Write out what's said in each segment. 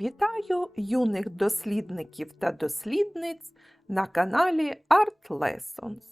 Вітаю юних дослідників та дослідниць на каналі Art Lessons.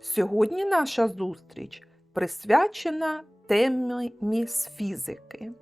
Сьогодні наша зустріч присвячена темі з фізики.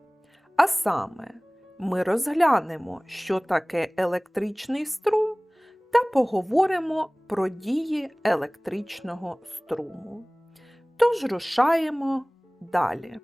А саме, ми розглянемо, що таке електричний струм, та поговоримо про дії електричного струму. Тож рушаємо далі.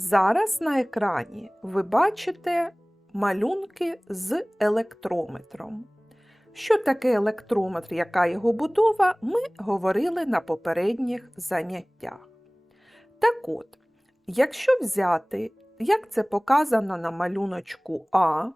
Зараз на екрані ви бачите малюнки з електрометром. Що таке електрометр, яка його будова, ми говорили на попередніх заняттях. Так от, якщо взяти, як це показано на малюночку А,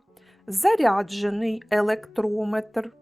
заряджений електрометр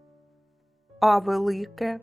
А велике,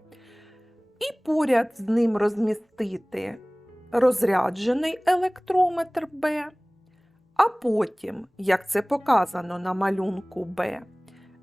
і поряд з ним розмістити розряджений електрометр Б, а потім, як це показано на малюнку Б,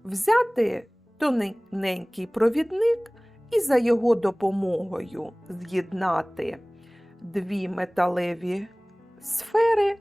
взяти тоненький провідник і за його допомогою з'єднати дві металеві сфери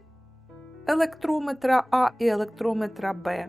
електрометра А і електрометра Б,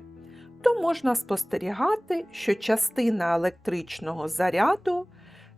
то можна спостерігати, що частина електричного заряду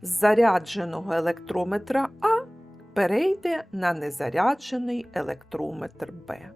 з зарядженого електрометра А перейде на незаряджений електрометр Б.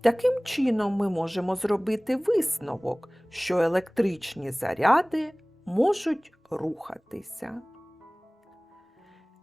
Таким чином, ми можемо зробити висновок, що електричні заряди можуть рухатися.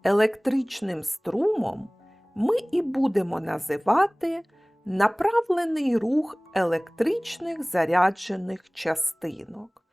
Електричним струмом ми і будемо називати направлений рух електричних заряджених частинок,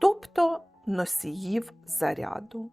тобто носіїв заряду.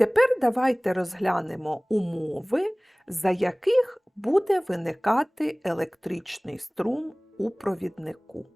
Тепер давайте розглянемо умови, за яких буде виникати електричний струм у провіднику.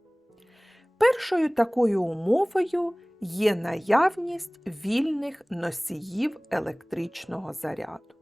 Першою такою умовою є наявність вільних носіїв електричного заряду.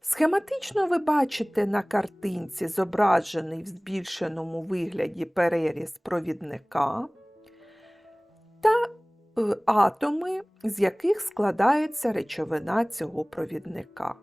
Схематично ви бачите на картинці зображений в збільшеному вигляді переріз провідника атоми, з яких складається речовина цього провідника.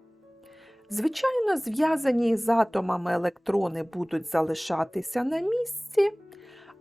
Звичайно, зв'язані з атомами електрони будуть залишатися на місці,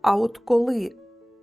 а от коли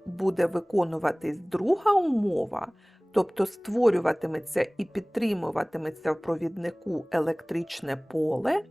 буде виконуватись друга умова, тобто створюватиметься і підтримуватиметься в провіднику електричне поле,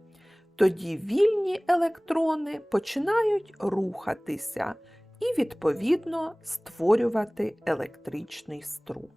тоді вільні електрони починають рухатися і, відповідно, створювати електричний струм.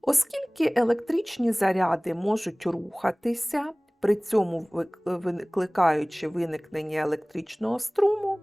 Оскільки електричні заряди можуть рухатися, при цьому викликаючи виникнення електричного струму,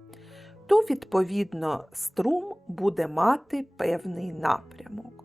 то, відповідно, струм буде мати певний напрямок.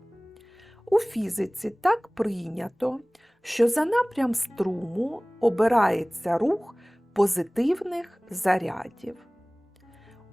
У фізиці так прийнято, що за напрям струму обирається рух позитивних зарядів.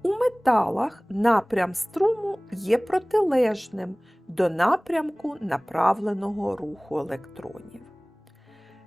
У металах напрям струму є протилежним до напрямку направленого руху електронів.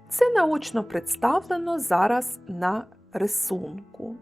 Це наочно представлено зараз на рисунку.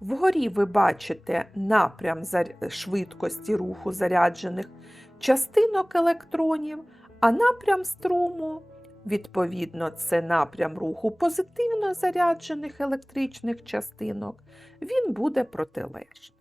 Вгорі ви бачите напрям швидкості руху заряджених частинок електронів, а напрям струму, відповідно, це напрям руху позитивно заряджених електричних частинок, він буде протилежний.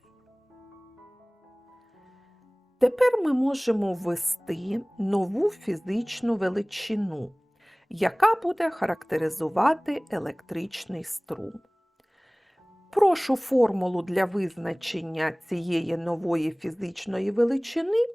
Тепер ми можемо ввести нову фізичну величину, яка буде характеризувати електричний струм. Прошу формулу для визначення цієї нової фізичної величини,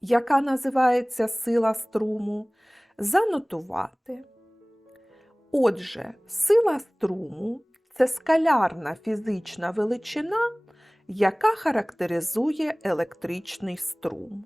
яка називається сила струму, занотувати. Отже, сила струму це скалярна фізична величина, яка характеризує електричний струм,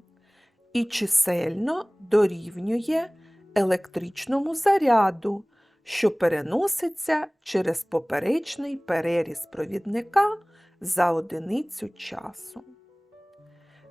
і чисельно дорівнює електричному заряду, що переноситься через поперечний переріз провідника за одиницю часу.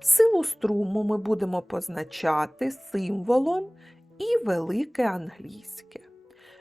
Силу струму ми будемо позначати символом і велике англійське.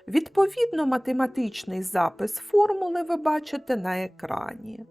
Відповідно, математичний запис формули ви бачите на екрані.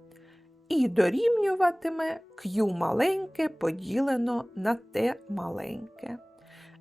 І дорівнюватиме Q маленьке поділено на T маленьке.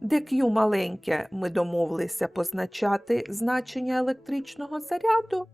де Q маленьке ми домовилися позначати значення електричного заряду,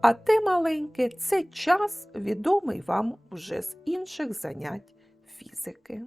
а Т маленьке це час, відомий вам вже з інших занять фізики.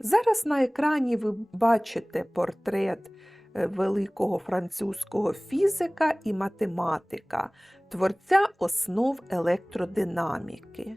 Зараз на екрані ви бачите портрет е, великого французького фізика і математика, творця основ електродинаміки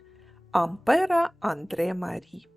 Ампера Андре Марі.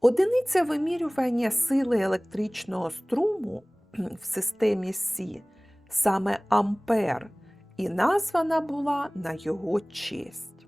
Одиниця вимірювання сили електричного струму в системі Сі саме Ампер, і названа була на його честь.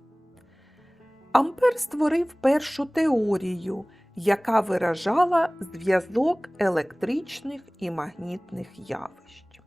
Ампер створив першу теорію, яка виражала зв'язок електричних і магнітних явищ.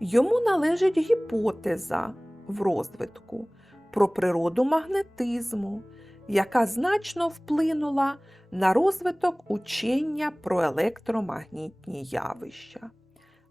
Йому належить гіпотеза в розвитку про природу магнетизму, яка значно вплинула на розвиток учення про електромагнітні явища,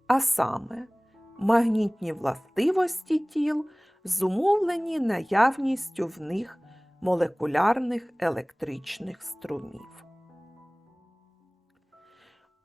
а саме магнітні властивості тіл, зумовлені наявністю в них молекулярних електричних струмів.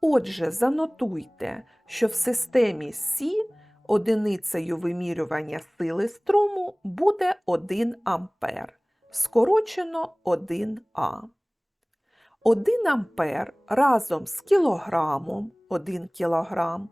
Отже, занотуйте, що в системі Сі одиницею вимірювання сили струму буде 1 ампер, скорочено 1А. 1 ампер разом з кілограмом 1 кілограм,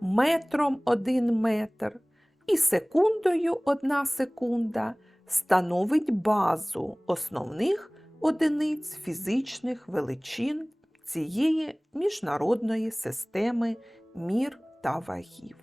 метром 1 метр і секундою 1 секунда становить базу основних одиниць фізичних величин цієї міжнародної системи мір та вагів.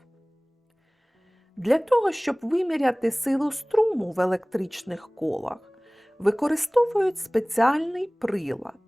Для того, щоб виміряти силу струму в електричних колах, використовують спеціальний прилад.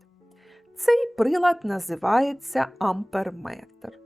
Цей прилад називається амперметр.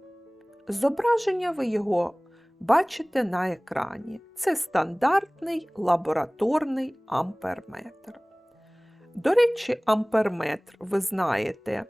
Зображення ви його бачите на екрані. Це стандартний лабораторний амперметр. До речі, амперметр, ви знаєте,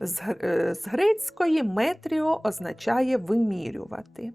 з е, грецької метріо означає вимірювати.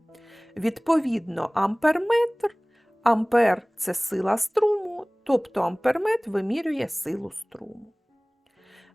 Відповідно, амперметр, ампер це сила струму, тобто амперметр вимірює силу струму.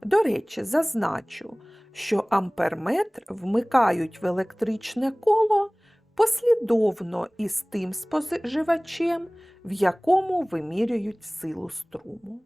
До речі, зазначу, що амперметр вмикають в електричне коло послідовно із тим споживачем, в якому вимірюють силу струму.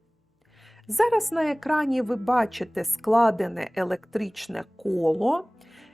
Зараз на екрані ви бачите складене електричне коло,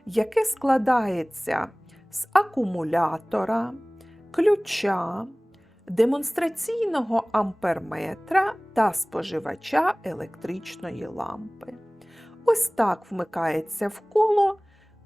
яке складається з акумулятора, ключа, демонстраційного амперметра та споживача електричної лампи. Ось так вмикається в коло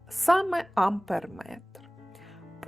саме амперметр.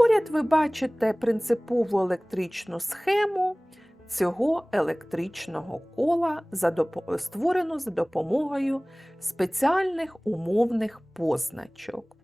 Поряд ви бачите принципову електричну схему цього електричного кола, створену за допомогою спеціальних умовних позначок.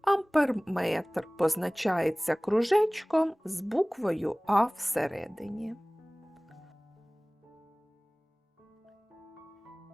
Амперметр позначається кружечком з буквою А всередині.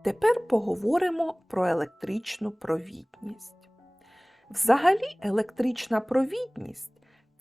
Тепер поговоримо про електричну провідність. Взагалі, електрична провідність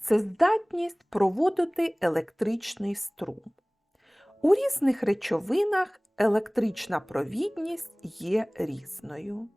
це здатність проводити електричний струм. У різних речовинах електрична провідність є різною.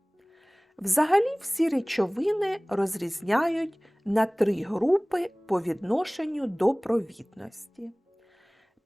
Взагалі всі речовини розрізняють на три групи по відношенню до провідності.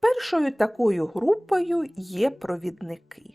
Першою такою групою є провідники.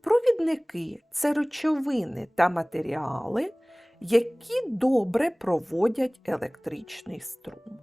Провідники це речовини та матеріали, які добре проводять електричний струм.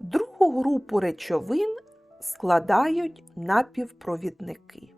Другу групу речовин складають напівпровідники.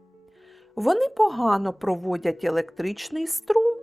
Вони погано проводять електричний струм,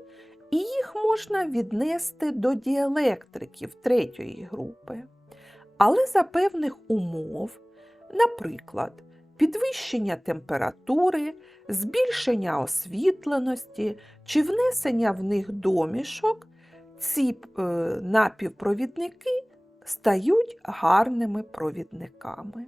і їх можна віднести до діелектриків третьої групи. Але за певних умов, наприклад, підвищення температури, збільшення освітленості чи внесення в них домішок, ці е, напівпровідники стають гарними провідниками.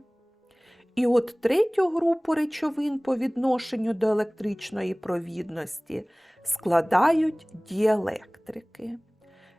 І от третю групу речовин по відношенню до електричної провідності складають діелектрики.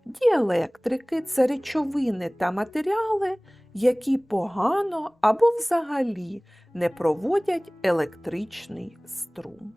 Діелектрики це речовини та матеріали, які погано або взагалі не проводять електричний струм.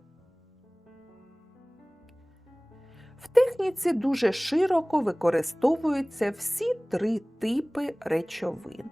В техніці дуже широко використовуються всі три типи речовин.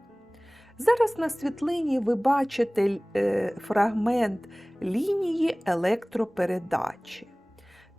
Зараз на світлині ви бачите е, фрагмент лінії електропередачі.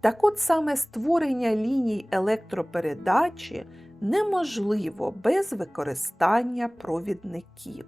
Так от саме створення ліній електропередачі неможливо без використання провідників.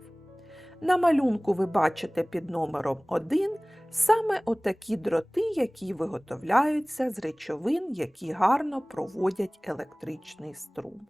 На малюнку ви бачите під номером 1 саме отакі дроти, які виготовляються з речовин, які гарно проводять електричний струм.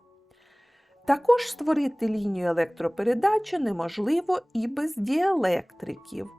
Також створити лінію електропередачі неможливо і без діелектриків.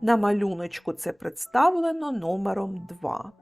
На малюночку це представлено номером 2.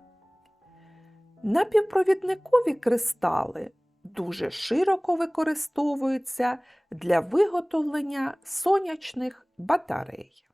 Напівпровідникові кристали дуже широко використовуються для виготовлення сонячних батарей.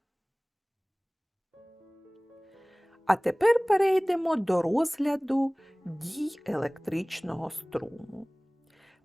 А тепер перейдемо до розгляду дій електричного струму.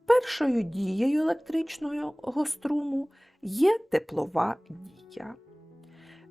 Першою дією електричного струму є теплова дія.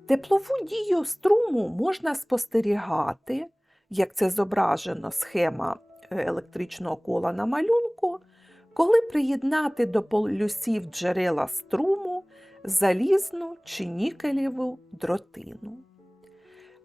Теплову дію струму можна спостерігати, як це зображено схема електричного кола на малюнку, коли приєднати до полюсів джерела струму залізну чи нікелєву дротину.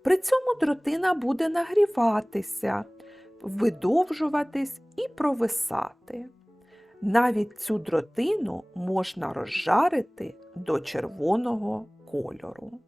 При цьому дротина буде нагріватися, видовжуватись і провисати. Навіть цю дротину можна розжарити до червоного кольору.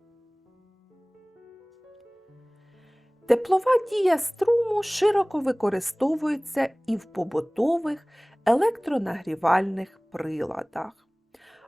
Теплова дія струму широко використовується і в побутових електронагрівальних приладах,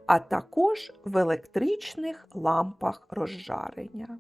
а також в електричних лампах розжарення.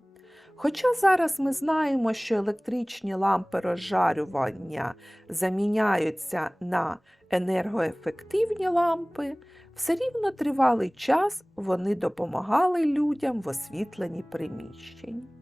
Хоча зараз ми знаємо, що електричні лампи розжарювання заміняються на енергоефективні лампи, все рівно тривалий час вони допомагали людям в освітленні приміщень.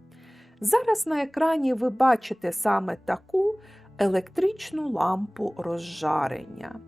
Зараз на екрані ви бачите саме таку електричну лампу розжарення.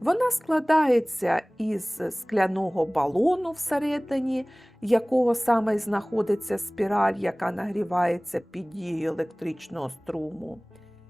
Вона складається із скляного балону всередині, якого саме знаходиться спіраль, яка нагрівається під дією електричного струму,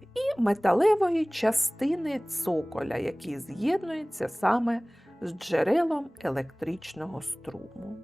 і металевої частини цоколя, який з'єднується саме з джерелом електричного струму.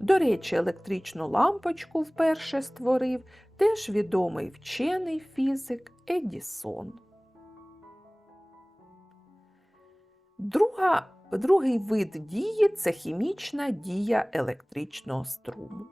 До речі, електричну лампочку вперше створив теж відомий вчений фізик Едісон. Друга, Другий вид дії це хімічна дія електричного струму.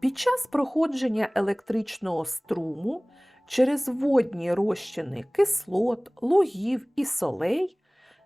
Під час проходження електричного струму через водні розчини кислот, лугів і солей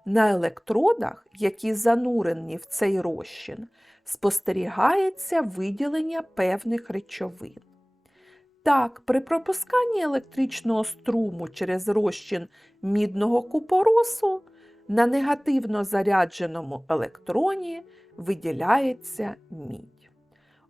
на електродах, які занурені в цей розчин, спостерігається виділення певних речовин. Так, при пропусканні електричного струму через розчин мідного купоросу на негативно зарядженому електроні виділяється мідь.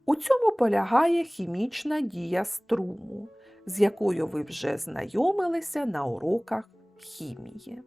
У цьому полягає хімічна дія струму, з якою ви вже знайомилися на уроках хімії.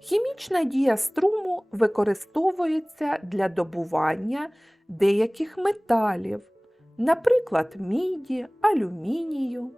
Хімічна дія струму використовується для добування деяких металів, наприклад, міді, алюмінію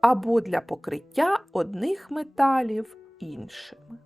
або для покриття одних металів іншими.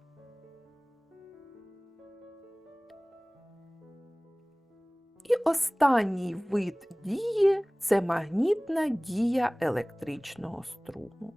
І останній вид дії це магнітна дія електричного струму.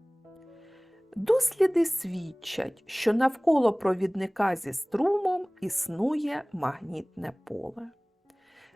Досліди свідчать, що навколо провідника зі струмом існує магнітне поле.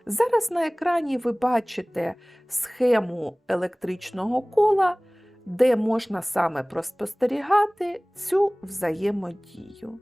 Зараз на екрані ви бачите схему електричного кола, де можна саме проспостерігати цю взаємодію.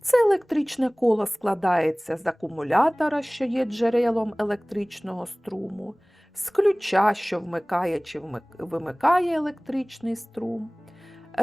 Це електричне коло складається з акумулятора, що є джерелом електричного струму, з ключа, що вмикає чи вимикає електричний струм,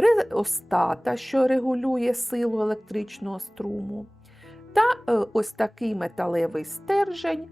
реостата, що регулює силу електричного струму, та е, ось такий металевий стержень,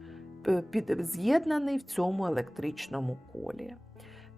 е, з'єднаний в цьому електричному колі.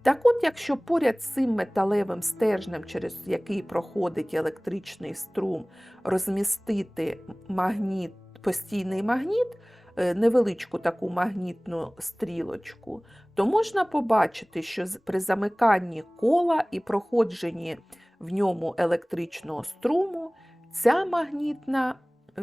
Так от, якщо поряд з цим металевим стержнем, через який проходить електричний струм, розмістити магніт, постійний магніт, невеличку таку магнітну стрілочку, то можна побачити, що при замиканні кола і проходженні в ньому електричного струму, ця магнітна, е,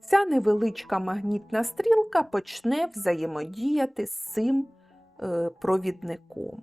ця невеличка магнітна стрілка почне взаємодіяти з цим е, провідником.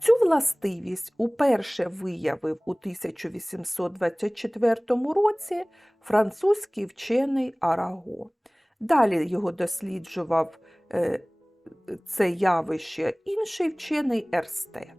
Цю властивість уперше виявив у 1824 році французький вчений Араго. Далі його досліджував е, це явище інший вчений Ерстед.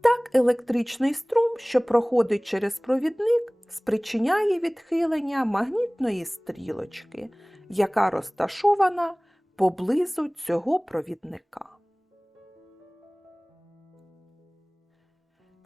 Так, електричний струм, що проходить через провідник, спричиняє відхилення магнітної стрілочки, яка розташована поблизу цього провідника.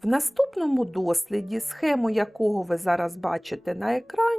В наступному досліді, схему якого ви зараз бачите на екрані,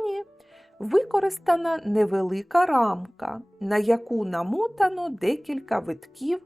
використана невелика рамка, на яку намотано декілька витків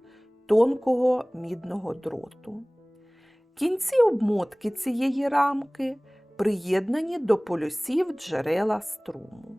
тонкого мідного дроту. Кінці обмотки цієї рамки приєднані до полюсів джерела струму.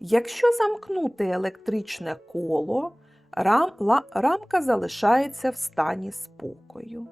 Якщо замкнути електричне коло, рам, ла, рамка залишається в стані спокою.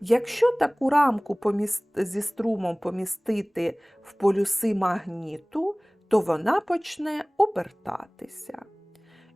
Якщо таку рамку поміст... зі струмом помістити в полюси магніту, то вона почне обертатися.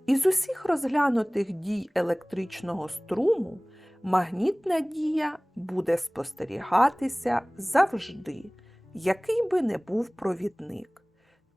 Із усіх розглянутих дій електричного струму магнітна дія буде спостерігатися завжди, який би не був провідник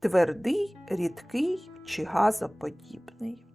твердий, рідкий чи газоподібний.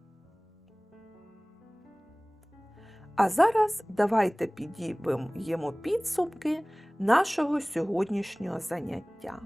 А зараз давайте підіб'ємо підсумки нашого сьогоднішнього заняття.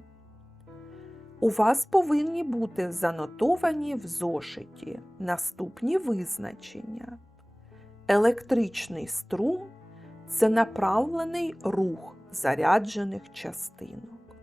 У вас повинні бути занотовані в зошиті наступні визначення. Електричний струм це направлений рух заряджених частинок.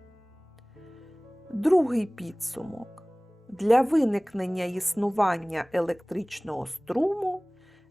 Другий підсумок. Для виникнення існування електричного струму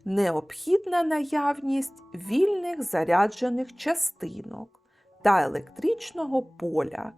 необхідна наявність вільних заряджених частинок та електричного поля,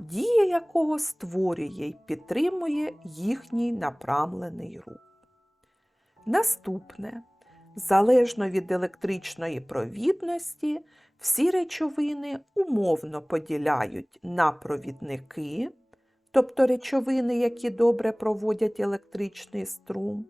дія якого створює й підтримує їхній направлений рух. Наступне. Залежно від електричної провідності, всі речовини умовно поділяють на провідники, тобто речовини, які добре проводять електричний струм,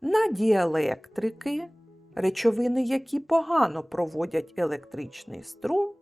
на діелектрики, речовини, які погано проводять електричний струм,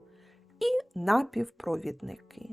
і напівпровідники.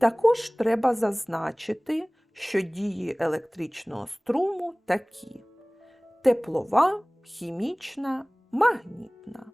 Також треба зазначити, що дії електричного струму такі теплова, хімічна, магнітна.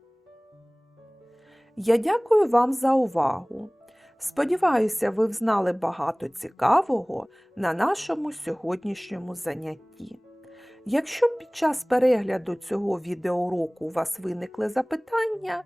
Я дякую вам за увагу. Сподіваюся, ви взнали багато цікавого на нашому сьогоднішньому занятті. Якщо під час перегляду цього відеоуроку у вас виникли запитання,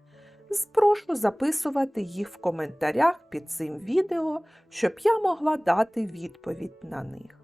прошу записувати їх в коментарях під цим відео, щоб я могла дати відповідь на них.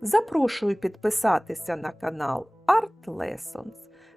Запрошую підписатися на канал Art Lessons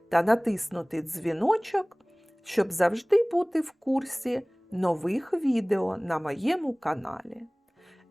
та натиснути дзвіночок, щоб завжди бути в курсі нових відео на моєму каналі.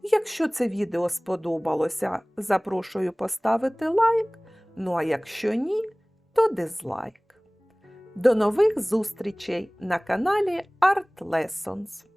Якщо це відео сподобалося, запрошую поставити лайк, ну а якщо ні, то дизлайк. До нових зустрічей на каналі Art Lessons.